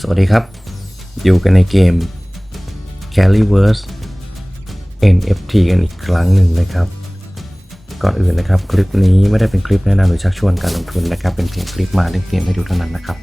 สวัสดีครับ อยู่กันในเกม Carryverse NFT กันอีกครั้งหนึ่งนะครับ ก่อนอื่นนะครับ คลิปนี้ไม่ได้เป็นคลิปแนะนำหรือชักชวนการลงทุนนะครับ เป็นเพียงคลิปมาเล่นเกมให้ดูเท่านั้นนะครับ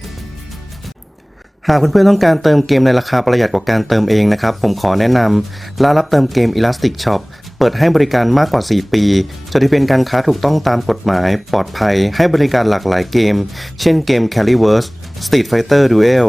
หากเพื่อนๆต้องการเติมเกมในราคาประหยัดกว่าการเติมเองนะครับ ผมขอแนะนำร้านรับเติมเกม Elastic Shop เปิดให้บริการมากกว่า 4 ปีจดทะเบียนการค้าถูกต้องตามกฎหมาย ปลอดภัย ให้บริการหลากหลายเกม เช่นเกม Carryverse Street Fighter Duel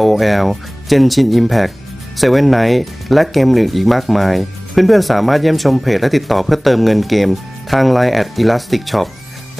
LOL Genshin Impact Seven Night และเกมอื่นอีกมากมาย เพื่อนๆ สามารถเยี่ยมชมเพจและติดต่อเพื่อเติมเงินเกม ทาง Line at Elastic Shop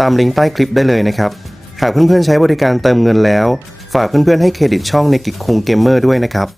ตามลิงก์ใต้คลิปได้เลยนะครับ หากเพื่อนๆ ใช้บริการเติมเงินแล้ว ฝากเพื่อนๆ ให้เครดิตช่องในกิจคุงเกมเมอร์ด้วยนะครับ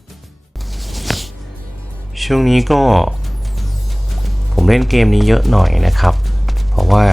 ช่วงนี้ก็ผมเล่นเกมนี้เยอะหน่อยนะครับ เพราะว่า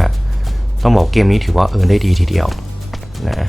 ต้องบอกเกมนี้ถือว่าเออได้ดีทีเดียวนะ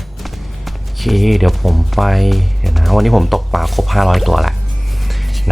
เคเดี๋ยวผมไปเดี๋ยวนะวันนี้ผมตกปลาครบ 500 ตัวแล้ว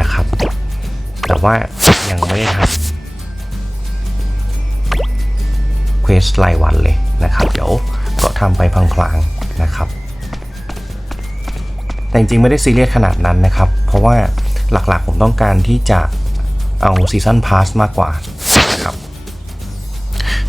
นะครับ แต่ว่ายังไม่ได้ทำเควสรายวันเลยนะครับ เดี๋ยวก็ทำไปพลางๆนะครับ แต่จริงๆไม่ได้ซีเรียสขนาดนั้นนะครับ เพราะว่าหลักๆผมต้องการที่จะเอาซีซันพาสมากกว่านะครับ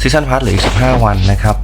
ซีซันพาสเหลืออีก15 วันนะครับ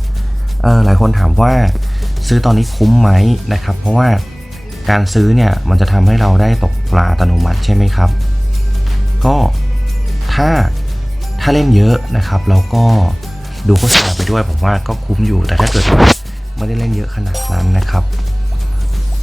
หลายคนถามว่า ซื้อตอนนี้คุ้มไหมนะครับ เพราะว่าการซื้อเนี่ยมันจะทำให้เราได้ตกปลาอัตโนมัติใช่ไหมครับ ก็ถ้าถ้าเล่นเยอะนะครับเราก็ดูโฆษณาไปด้วยผมว่าก็คุ้มอยู่ แต่ถ้าเกิดว่าไม่ได้เล่นเยอะขนาดนั้นนะครับ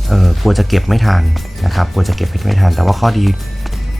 เออกลัวจะเก็บไม่ทันนะครับกลัวจะเก็บไม่ทัน แต่ว่าข้อดี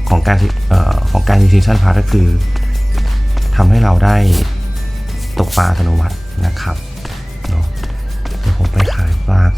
ของการเอ่อของการมีซีซันพาร์ก็คือทำให้เราได้ตกปลาอัตโนมัตินะครับ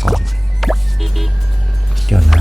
ก่อน เดี๋ยวนะ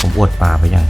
ผมอวดปลาไปยัง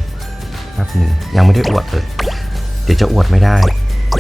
แป๊บหนึ่งยังไม่ได้อวดเลย เดี๋ยวจะอวดไม่ได้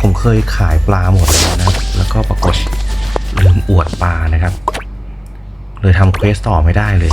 ผมเคยขายปลาหมดแล้วนะ แล้วก็ปรากฏลืมอวดปลานะครับ เลยทำเควสต่อไม่ได้เลย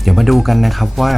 เดี๋ยวมาดูกันนะครับว่า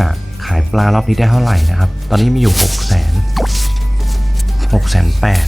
ขายปลารอบนี้ได้เท่าไหร่นะครับ ตอนนี้มีอยู่6 0 0 0 0หกแสนแปด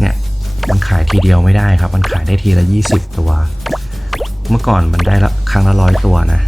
เนี่ยมันขายทีเดียวไม่ได้ครับ มันขายได้ทีละยี่สิบตัว เมื่อก่อนมันได้ละครั้งละร้อยตัวนะ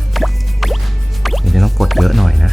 เดี๋ยวต้องกดเยอะหน่อยนะ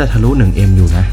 จะทะลุ 1M อยู่นะ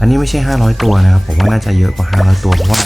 อันนี้ไม่ใช่ 500 ตัวนะครับ ผมว่าน่าจะเยอะกว่า 500 ตัวเพราะว่า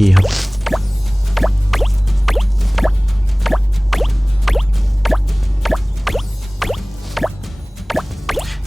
ทีครับ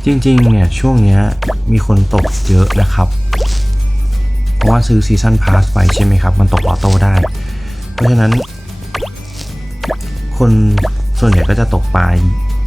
จริงๆ เนี่ย ช่วงนี้มีคนตกเยอะนะครับ เพราะว่าซื้อซีซันพาสไปใช่ไหมครับ มันตกออโต้ได้ เพราะฉะนั้น คนส่วนใหญ่ก็จะตกปลา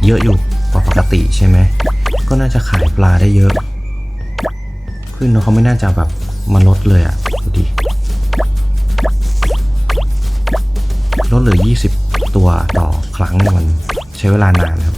เยอะอยู่กว่าปกติใช่ไหม ก็น่าจะขายปลาได้เยอะ ขึ้นเนะเขาไม่น่าจะแบบมาลดเลยอะ่ะดูดิ ลดเหลือ 20 ตัวต่อครั้งมันใช้เวลานานครับ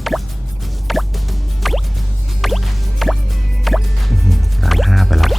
อื้อหือล้านห้าไปละ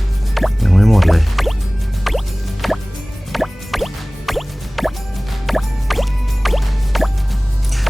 ยังไม่หมดเลย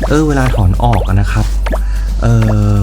เออเวลาถอนออกนะครับ เออ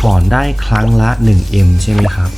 ถอนได้ครั้งละ 1M ใช่ไหมครับ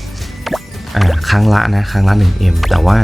อ่า ครั้งละนะ ครั้งละ 1M แต่ว่า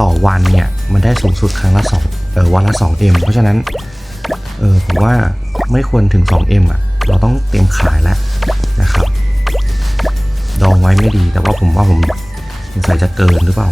ต่อวันเนี่ยมันได้สูงสุดครั้งละ2เออวันละ 2M เพราะฉะนั้นเออผมว่าไม่ควรถึง 2M อะ เราต้องเตรียมขายแล้วนะครับ ดองไว้ไม่ดี แต่ว่าผมว่าผมสงสัยจะเกินหรือเปล่า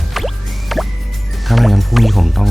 ถ้าไม่งั้นพรุ่งนี้ผมต้อง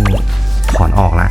ถอนออกละ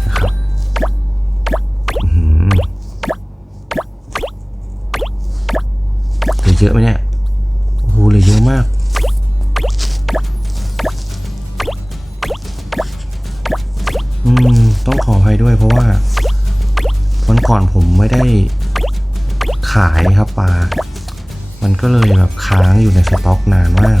ก็เลยแบบค้างอยู่ในสต็อกนานมาก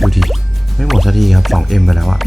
ดูดิ ไม่หมดสักทีครับ 2M ไปแล้วอะ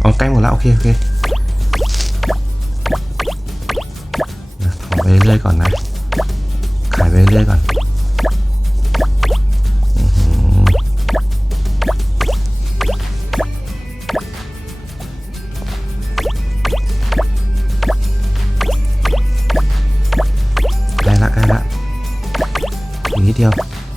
เอาใกล้หมดแล้ว โอเค โอเคถอไปเรื่อยๆก่อนนะ ขายไปเรื่อยๆก่อน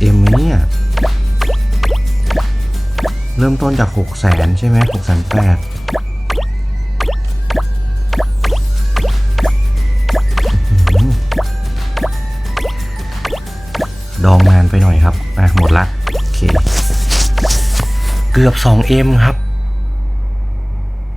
เอ็มเนี่ย เริ่มต้นจากหกแสนใช่ไหมหกแสนแปดดองนานไปหน่อยครับอะหมดละ โอเค เกือบ 2M ครับ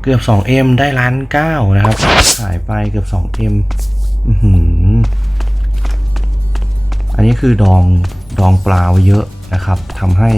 เกือบ 2M ได้ล้านเก้านะครับ ขายไปเกือบ 2M อือหือ นนี้คือดองดองปลาไว้เยอะนะครับทำให้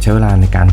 ใช้เวลาในการ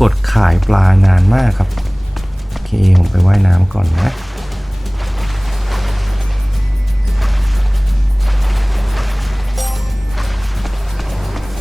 กดขายปลานานมากครับโอเคผมไปว่ายน้ำก่อนนะ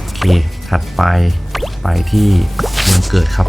โอเคถัดไปไปที่เมืองเกิดครับ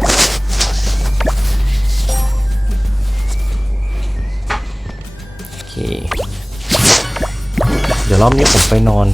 ยวรอบนี้ผมไปนอน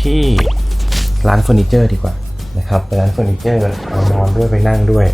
ที่ร้านเฟอร์นิเจอร์ดีกว่านะครับไปร้านเฟอร์นิเจอร์ไปนอนด้วยไปนั่งด้วย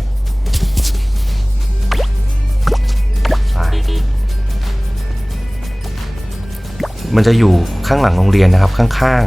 ไปมันจะอยู่ข้างหลังโรงเรียนนะครับ ข้าง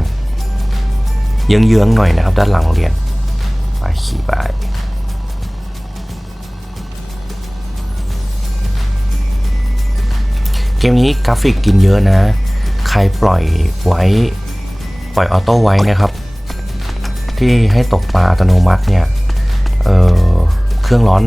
ๆเยื้องๆหน่อยนะครับ ด้านหลังโรงเรียนไปขี่ไปเกมนี้กราฟิกกินเยอะนะ ใครปล่อยไว้ ปล่อยออโต้ไว้นะครับ ที่ให้ตกปลาอัตโนมัติเนี่ยเเครื่องร้อน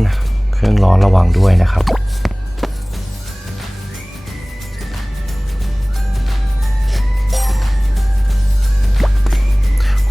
เครื่องร้อนระวังด้วยนะครับ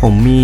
ผมมี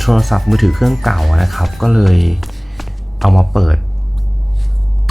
โทรศัพท์มือถือเครื่องเก่านะครับ ก็เลยเอามาเปิด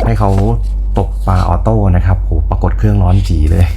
ให้เขาตกปลาออโต้นะครับโหปรากฏเครื่องร้อนจีเลย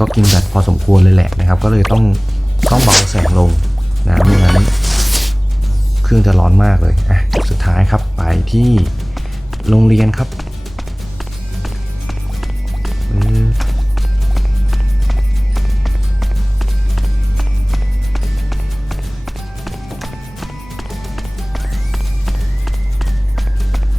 ก็กินแบตพอสมควรเลยแหละนะครับ ก็เลยต้องต้องเบาแสงลงนะไม่งั้นเครื่องจะร้อนมากเลยอะสุดท้ายครับไปที่โรงเรียนครับ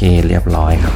เคเรียบร้อยครับ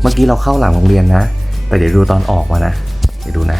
เมื่อกี้เราเข้าหลังโรงเรียนนะ แต่เดี๋ยวดูตอนออกมานะ เดี๋ยวดูนะ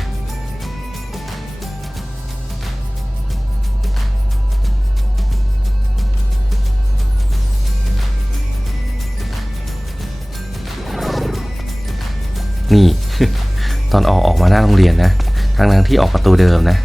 นี่ ตอนออกออกมาหน้าโรงเรียนนะทางนั้นที่ออกประตูเดิมนะ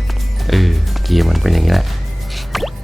เออ เกมมันเป็นอย่างนี้แหละ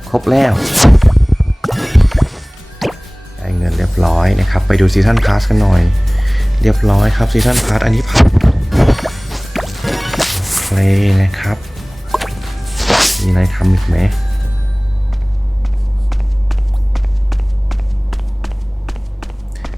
ครบแล้ว รียบร้อยนะครับ ไปดูซีซันพาสกันหน่อย เรียบร้อยครับซีซันพาสอันนี้ผ่านเลยนะครับ มีอะไรทำอีกไหม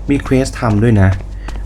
มีเควสทำด้วยนะ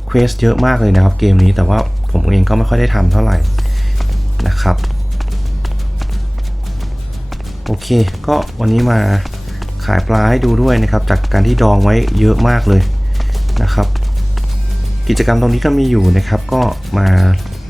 เควสเยอะมากเลยนะครับเกมนี้แต่ว่าผมเองก็ไม่ค่อยได้ทำเท่าไหร่นะครับ โอเค ก็วันนี้มาายปลาให้ดูด้วยนะครับ จากการที่ดองไว้เยอะมากเลยนะครับ กิจกรรมตรงนี้ก็มีอยู่นะครับ ก็มา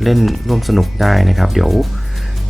เล่นร่วมสนุกได้นะครับ เดี๋ยว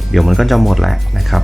เดี๋ยวมันก็จะหมดแหละนะครับ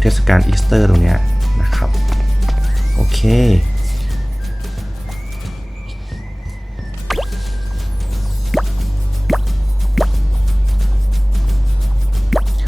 เทศกาลอีสเตอร์ตรงนี้นะครับ โอเค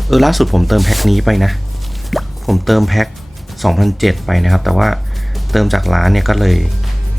เออล่าสุดผมเติมแพ็คนี้ไปนะ ผมเติมแพ็ค 2007 ไปนะครับ แต่ว่าเติมจากร้านเนี่ยก็เลย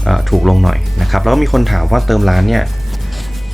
เถูกลงหน่อยนะครับ แล้วก็มีคนถามว่าเติมร้านเนี่ย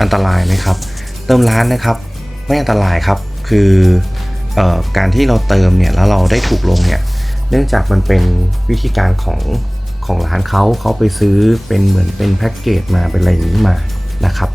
อันตรายไหมครับ เติมร้านนะครับไม่อันตรายครับ คืออการที่เราเติมเนี่ยแล้วเราได้ถูกลงเนี่ย เนื่องจากมันเป็นวิธีการของของร้านเขาเขาไปซื้อเป็นเหมือนเป็นแพ็กเกจมาเป็นอะไรนี้มานะครับ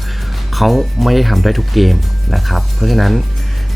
เขาไม่ได้ทำได้ทุกเกมนะครับ เพราะฉะนั้น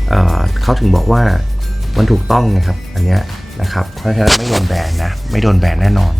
เเขาถึงบอกว่ามันถูกต้องนะครับ อันเนี้ย นะครับเพราะฉะนั้นไม่โดนแบนนะ ไม่โดนแบนแน่นอน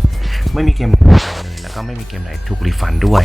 ไม่มีเกมไหนแบนเลย แล้วก็ไม่มีเกมไหนถูกรีฟันด้วย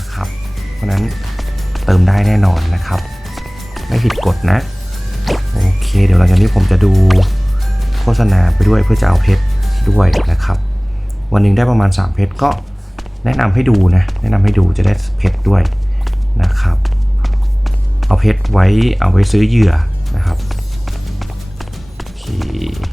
นะครับ เพราะนั้นเติมได้แน่นอนนะครับ ไม่ผิดกฎนะ โอเค เดี๋ยวหลังจากนี้ผมจะดูโฆษณาไปด้วยเพื่อจะเอาเพชรด้วยนะครับ วันหนึ่งได้ประมาณ 3 เพชรก็แนะนำให้ดูนะ แนะนำให้ดูจะได้เพชรด้วยนะครับ เอาเพชรไว้เอาไว้ซื้อเหยื่อนะครับโอเคอ่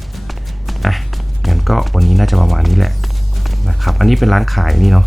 ก็วันนี้น่าจะประมาณนี้แหละนะครับ อันนี้เป็นร้านขายนี่เนาะ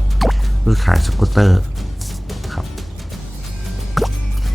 คือขายสกูตเตอร์ครับ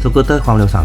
สกูตเตอร์ความเร็ว 35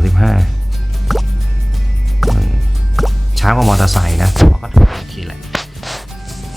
ช้ากว่ามอเตอร์ไซค์นะแต่ว่าก็ถือว่าโอเคแหละ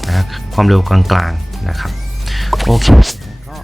นะความเร็วกลางๆนะครับ โอเคก็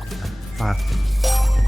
ฝาก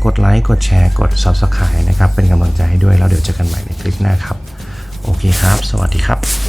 กดไลค์ กดแชร์ กด Subscribe นะครับ เป็นกำลังใจให้ด้วย แล้วเดี๋ยวเจอกันใหม่ในคลิปหน้าครับ โอเคครับ สวัสดีครับ